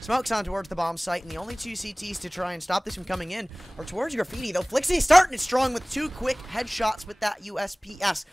Smoke's on towards the bomb site, and the only two CTs to try and stop this from coming in are towards Graffiti, though Flixie starting it strong with two quick headshots with that USPS.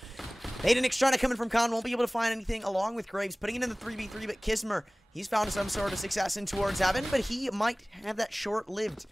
To come in from Con, won't be able to find anything along with Graves, putting it in the 3v3, but Kismer, he's found some sort of success in towards heaven, but he might have that short-lived.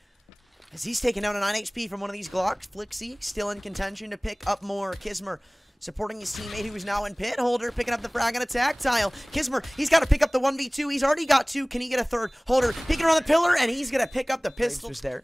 As he's taking down a 9 HP from one of these Glocks, Flixie still in contention to pick up more. Kismer supporting his teammate who is now in pit. Holder picking up the frag on a tactile. Kismer, he's got to pick up the 1v2. He's already got two. Can he get a third? Holder picking around the pillar, and he's going to pick up the pistol. There.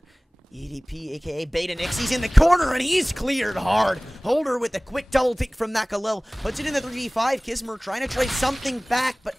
EDP, aka Beta Nix, he's in the corner and he's cleared hard. Holder with a quick double pick from that Galil. Puts it in the 3v5. Kismer trying to trade something back, but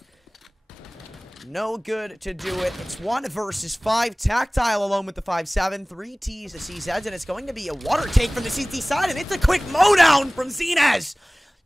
no good to do it. It's one versus five. Tactile alone with the 5-7. Three T's to CZs, and it's going to be a water take from the CT side, and it's a quick mowdown from Zinez.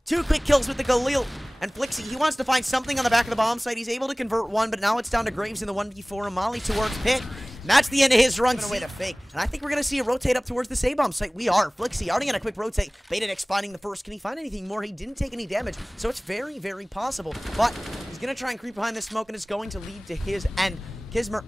Two quick kills with the Galil. And Flixie, he wants to find something on the back of the bomb site. He's able to convert one, but now it's down to Graves in the 1v4. Molly towards Pit. And that's the end of his run. Away to fake. And I think we're going to see a rotate up towards the A-bomb site. We are. Flixie already on a quick rotate. Betanix finding the first. Can he find anything more? He didn't take any damage, so it's very, very possible. But he's going to try and creep behind the smoke, and it's going to lead to his end. Kismer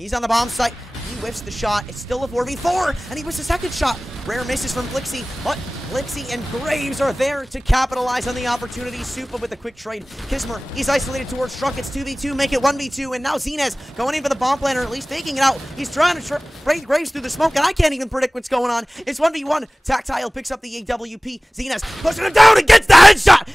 He's on the bomb site. He whiffs the shot. It's still a 4v4, and he whiffs the second shot. Rare misses from Flixie, but Flixie and Graves are there to capitalize on the opportunity. Supa with a quick trade. Kismer, he's isolated towards Strunk. It's 2v2, make it 1v2, and now Zinez going in for the bomb planner, at least faking it out. He's trying to break Graves through the smoke, and I can't even predict what's going on. It's 1v1. Tactile picks up the AWP. Zinez pushing him down and gets the headshot.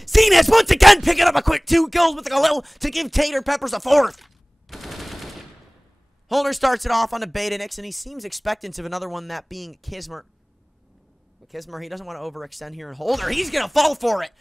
Zinez once again picking up a quick two kills with a little to give Tater Peppers a fourth. Holder starts it off on a beta Nix, and he seems expectant of another one, that being Kismer. Kismer, he doesn't want to overextend here. And Holder, he's going to fall for it.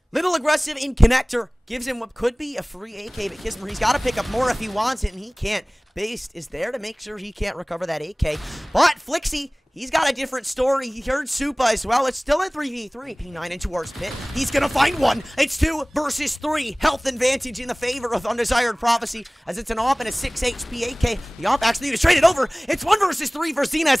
Little aggressive in connector. Gives him what could be a free AK, but Kismer, he's got to pick up more if he wants it, and he can't. Based is there to make sure he can't recover that AK. But Flixie, He's got a different story. He heard Supa as well. It's still a 3v3. P9 into towards Pit. He's going to find one. It's two versus three. Health advantage in the favor of Undesired Prophecy as it's an AWP and a 6 HP AK. The AWP actually just traded over. It's one versus three for Zinez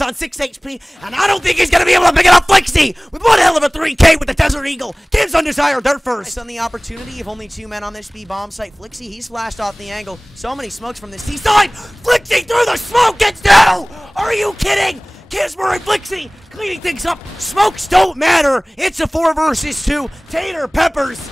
on 6 HP. And I don't think he's going to be able to pick it up Flixie with one hell of a 3K with the Desert Eagle. Gives Undesired their first. On the opportunity of only two men on this B bomb site. Flixie, he's flashed off the angle. So many smokes from this T side. Flixie through the smoke gets down. Are you kidding? Kismer and Flixie cleaning things up. Smokes don't matter. It's a four versus two. Tater Peppers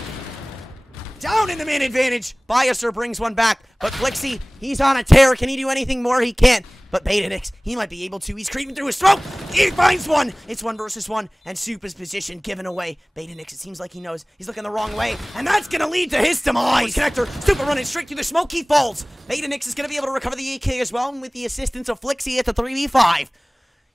down in the man advantage. Biaser brings one back, but Flixie, he's on a tear. Can he do anything more? He can't. But Betanix, he might be able to. He's creeping through his smoke. He finds one. It's one versus one, and Supa's position given away. Betanix, it seems like he knows. He's looking the wrong way, and that's going to lead to his demise. Connector, Supa running straight through the smoke. He falls. Betanix is going to be able to recover the AK as well, and with the assistance of Flixie at the 3v5.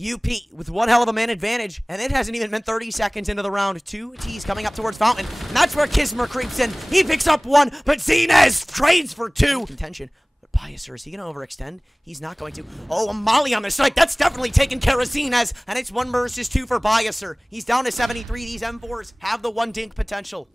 UP with one hell of a man advantage, and it hasn't even been 30 seconds into the round. Two T's coming up towards Fountain, and that's where Kismer creeps in. He picks up one, but Zinez trades for two. Contention. But Biaser, is he going to overextend? He's not going to. Oh, a Molly on the strike. That's definitely taking care of Zinez, and it's one versus two for Biaser. He's down to 73. These M4s have the one dink potential.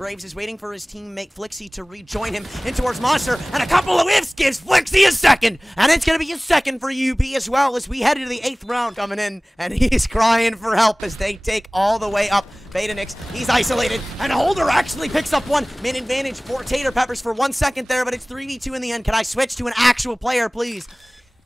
Graves is waiting for his teammate Flixie to rejoin him in towards Monster, and a couple of whiffs gives Flixie a second, and it's going to be a second for UP as well as we head into the eighth round coming in, and he's crying for help as they take all the way up. Betanix, he's isolated, and Holder actually picks up one. Min advantage for Tater Peppers for one second there, but it's 3v2 in the end. Can I switch to an actual player, please?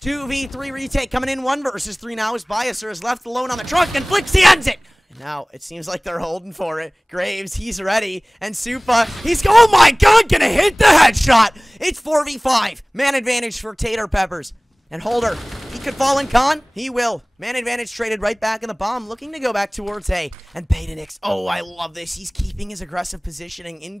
2v3 retake coming in, one versus three now as Biaser is left alone on the truck, and Flixie ends it! Now, it seems like they're holding for it. Graves, he's ready. And Supa, he's, oh my god, gonna hit the headshot! It's 4v5. Man advantage for Tater Peppers. And Holder, he could fall in con. He will. Man advantage traded right back in the bomb, looking to go back towards A. And Betanix, oh, I love this. He's keeping his aggressive positioning in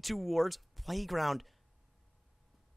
towards playground.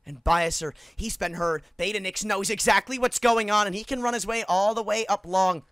And Biaser, he's been heard. Betanix knows exactly what's going on, and he can run his way all the way up long.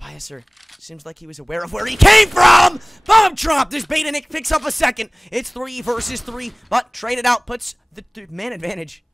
Biaser seems like he was aware of where he came from! Bomb drop! This Nick picks up a second. It's three versus three, but traded out puts the, the man advantage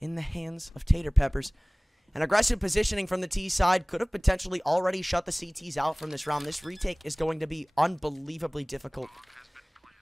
in the hands of Tater Peppers. An aggressive positioning from the T side could have potentially already shut the CTs out from this round. This retake is going to be unbelievably difficult.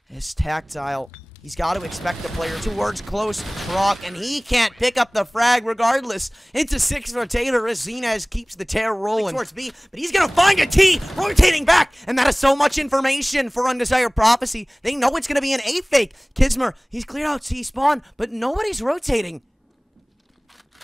His tactile He's got to expect the player towards close truck, and he can't pick up the frag regardless. It's a six for Taylor as Zinez keeps the tear rolling towards B, but he's going to find a T, rotating back, and that is so much information for Undesired Prophecy. They know it's going to be an A fake. Kismer, he's cleared out T spawn, but nobody's rotating.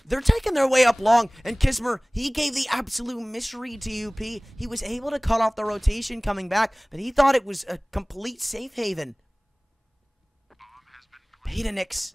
They're taking their way up long, and Kismer, he gave the absolute mystery to UP. He was able to cut off the rotation coming back, but he thought it was a complete safe haven. Betanix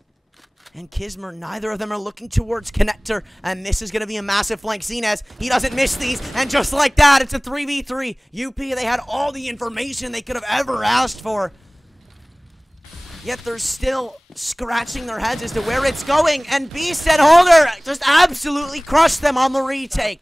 and Kismer, neither of them are looking towards Connector, and this is going to be a massive flank. Zinez, he doesn't miss these, and just like that, it's a 3v3. UP, they had all the information they could have ever asked for. Yet they're still scratching their heads as to where it's going. And Beast and Holder just absolutely crushed them on the retake.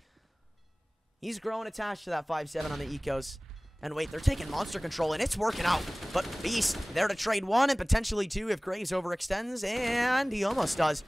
He's growing attached to that 5-7 on the Ecos. And wait, they're taking monster control, and it's working out. But Beast, there to trade one and potentially two if Graves overextends, and he almost does.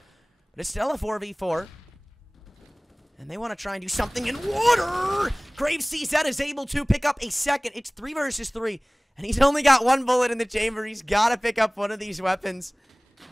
But it's still a 4v4. And they want to try and do something in water! Graves CZ is able to pick up a second. It's three versus three. And he's only got one bullet in the chamber. He's got to pick up one of these weapons.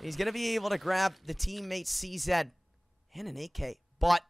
He's going to be able to grab the teammate CZ and an AK. But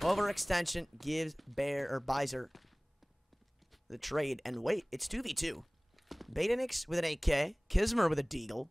overextension gives Bear or Bizer the trade. And wait, it's 2v2. Betanix with an AK, Kismer with a Deagle,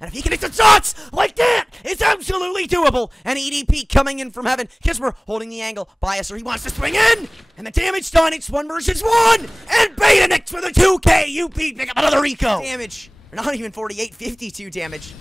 and if he can hit the shots like that, it's absolutely doable. And EDP coming in from heaven. Kismer holding the angle. Biaser, he wants to swing in. And the damage done. It's one versus one. And Betanix with a 2K. UP pick up another eco. Damage. Not even 48, 52 damage.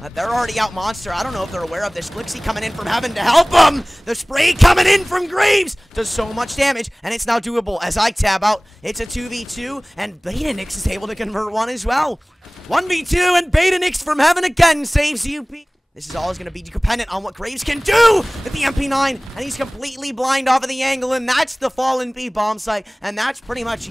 Uh, they're already out monster. I don't know if they're aware of this. Flixie coming in from heaven to help them. The spray coming in from Graves does so much damage, and it's now doable. As I tab out, it's a 2v2, and Betanix is able to convert one as well. 1v2, and Betanix from heaven again saves UP. This is always going to be dependent on what Graves can do with the MP9, and he's completely blind off of the angle, and that's the fallen B bomb site, and that's pretty much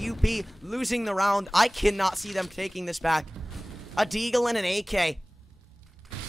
UP losing the round. I cannot see them taking this back. A Deagle and an AK.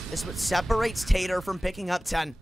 This is what separates Tater from picking up 10.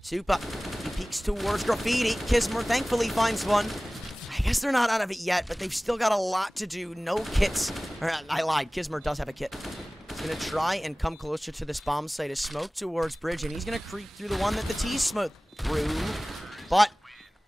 Super. He peeks towards Graffiti. Kismer thankfully finds one. I guess they're not out of it yet, but they've still got a lot to do. No kits. Or, uh, I lied. Kismer does have a kit. He's going to try and come closer to this bomb site as smoke towards Bridge, and he's going to creep through the one that the T smoke through. But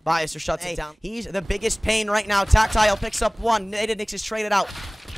Biaser shuts hey, it down. He's the biggest pain right now. Tactile picks up one. Nix is traded out.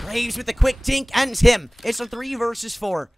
Graves with the quick tink ends him. It's a three versus four.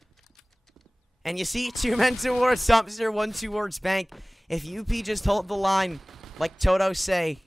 And you see, two men towards dumpster, one towards bank. If UP just hold the line, like Toto say,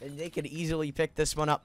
then they could easily pick this one up.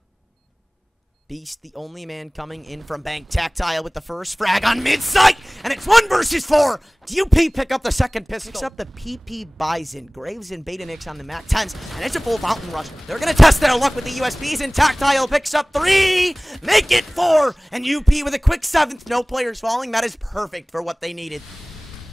Beast, the only man coming in from Bank. Tactile with the first frag on mid-sight, and it's one versus four. UP pick up the second pistol. Picks up the PP Bizon. Graves and Betanix on the MAC 10s, and it's a full fountain rush. They're going to test their luck with the USPs, and Tactile picks up three, make it four, and UP with a quick seventh. No players falling. That is perfect for what they needed.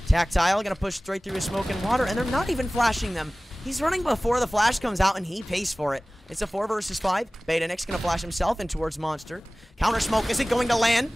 Tactile going to push straight through his smoke and water, and they're not even flashing them. He's running before the flash comes out, and he pays for it. It's a 4 versus 5. Betanix going to flash himself in towards Monster. Counter smoke isn't going to land.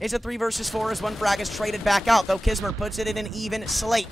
It's a 3 versus 4 as one frag is traded back out, though Kismer puts it in an even slate.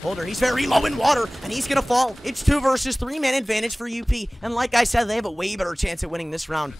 Holder, he's very low in water, and he's to fall. It's 2 versus 3 man advantage for UP, and like I said, they have a way better chance at winning this round.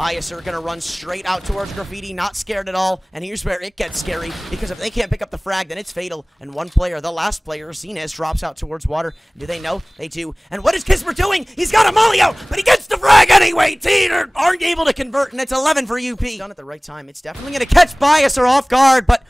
Bias are going to run straight out towards Graffiti, not scared at all. And here's where it gets scary, because if they can't pick up the frag, then it's fatal. And one player, the last player, Zinez, drops out towards water. Do they know? They do. And what is Kismer doing? He's got a molly out, but he gets the frag anyway. Tater aren't able to convert, and it's 11 for UP. Done at the right time. It's definitely to catch Bias or off guard, but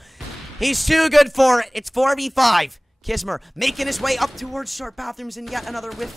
he's too good for it. It's 4v5. Kismer making his way up towards short bathrooms, and yet another whiff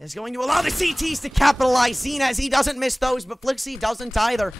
is going to allow the CTs to capitalize. Seen as he doesn't miss those, but Flixie doesn't either.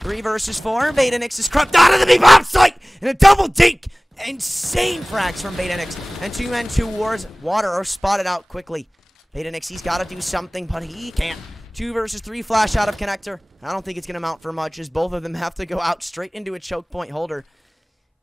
Three versus four. Betanix is crept out of the B-bomb site in a double dink. Insane frags from Betanix. And two men towards water are spotted out quickly. Betanix, he's got to do something, but he can't. Two versus three flash out of connector. I don't think it's going to mount for much as both of them have to go out straight into a choke point holder.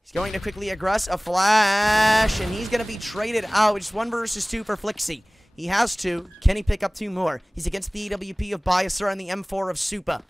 He's going to quickly aggress a flash, and he's going to be traded out. Just one versus two for Flixie. He has two. Can he pick up two more? He's against the AWP of Biaser and the M4 of Supa.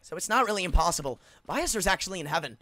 So it's not really impossible. Biaser's actually in heaven.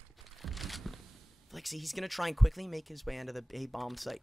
Flixie, he's going to try and quickly make his way into the A bomb site.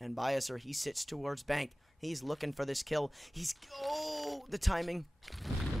And Biaser, he sits towards Bank. He's looking for this kill. He's... Oh! The timing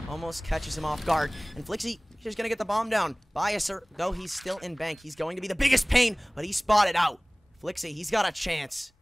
almost catches him off guard. And Flixie, he's going to get the bomb down. Biaser, though he's still in Bank, he's going to be the biggest pain, but he's spotted out. Flixie, he's got a chance.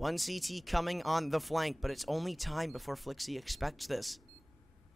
One CT coming on the flank, but it's only time before Flixie expects this.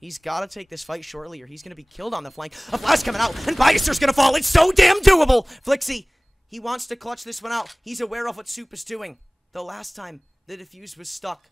He's got to take this fight shortly or he's going to be killed on the flank. A flash coming out, and Byaster's going to fall. It's so damn doable. Flixie, he wants to clutch this one out. He's aware of what Soup is doing. The last time, the defuse was stuck.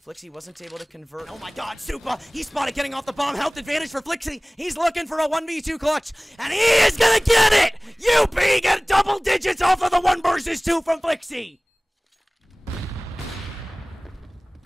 Flixie wasn't able to convert. Oh my god, Supa! He spotted getting off the bomb. Health advantage for Flixie. He's looking for a 1v2 clutch. And he is gonna get it! UP get double digits off of the 1 versus 2 from Flixie!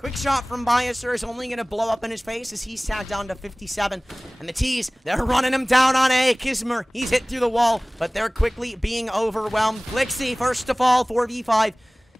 Quick shot from Byaster is only going to blow up in his face as he's tagged down to 57. And the T's, they're running him down on A. Kismer, he's hit through the wall, but they're quickly being overwhelmed. Flixie, first to fall, 4v5.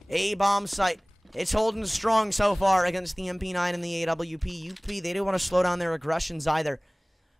A bomb site. It's holding strong so far against the MP9 and the AWP. UP, they don't want to slow down their aggressions either.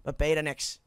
But Beta Nix,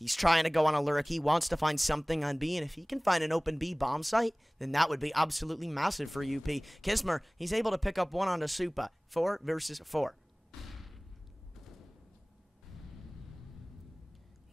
He's trying to go on a lurk. He wants to find something on B, and if he can find an open B bomb site, then that would be absolutely massive for UP. Kismer, he's able to pick up one onto Supa. Four versus four.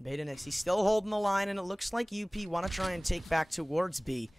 Beta Nix, he's still holding the line, and it looks like UP want to try and take back towards B.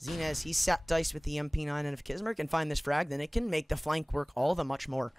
Zinez, he's sat dice with the MP9, and if Kismer can find this frag, then it can make the flank work all the much more.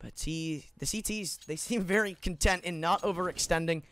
But the CTs, they seem very content in not overextending.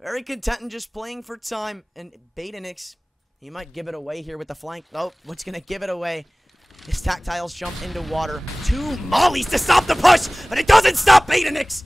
Very content in just playing for time. And betanix he might give it away here with the flank. Oh, what's going to give it away? His tactiles jump into water. Two mollies to stop the push, but it doesn't stop betanix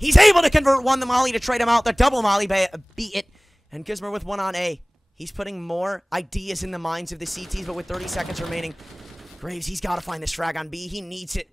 He's able to convert one the molly to trade him out. The double molly beat it. And Kismer with one on A. He's putting more ideas in the minds of the CTs, but with 30 seconds remaining, Graves, he's got to find this frag on B. He needs it.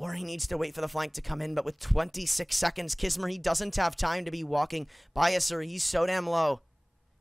Or he needs to wait for the flank to come in, but with 26 seconds, Kismer, he doesn't have time to be walking. Byaster, he's so damn low.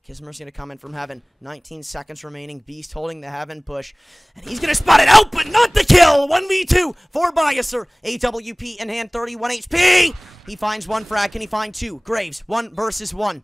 Kismer's going to come in from heaven. 19 seconds remaining. Beast holding the heaven push. And he's going to spot it out, but not the kill. 1v2 for Byaster. AWP in hand, 31 HP. He finds one frag. Can he find two? Graves, one versus one.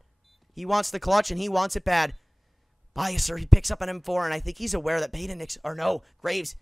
He wants the clutch, and he wants it bad. Byaster, he picks up an M4, and I think he's aware that Beta Nix, or no, Graves,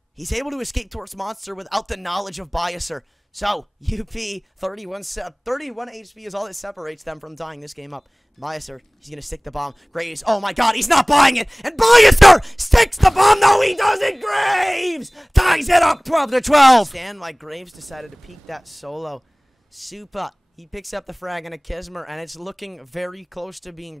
He's able to escape towards Monster without the knowledge of Biaser. So, UP, 31, 31 HP is all that separates them from tying this game up. Biaser, he's going to stick the bomb. Graves, oh my god, he's not buying it. And Biaser sticks the bomb. No, he doesn't. Graves ties it up 12 to 12. Stand like Graves decided to peek that solo. Supa, he picks up the frag and a Kismer, and it's looking very close to being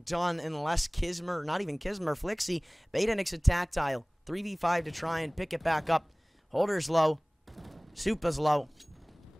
done unless Kismer, not even Kismer, Flixie, Nix a tactile. 3v5 to try and pick it back up. Holder's low. Supa's low.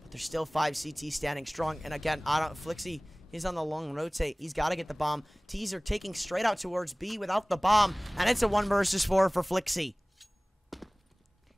But there's still five CT standing strong. And again, I don't Flixie He's on the long rotate. He's got to get the bomb. Teaser taking straight out towards B without the bomb. And it's a one versus four for Flixie.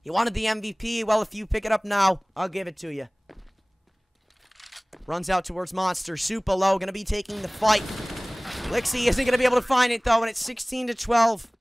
He wanted the MVP. Well, if you pick it up now, I'll give it to you. Runs out towards Monster. Supa low. Going to be taking the fight. Flixie isn't going to be able to find it, though. And it's 16 to 12.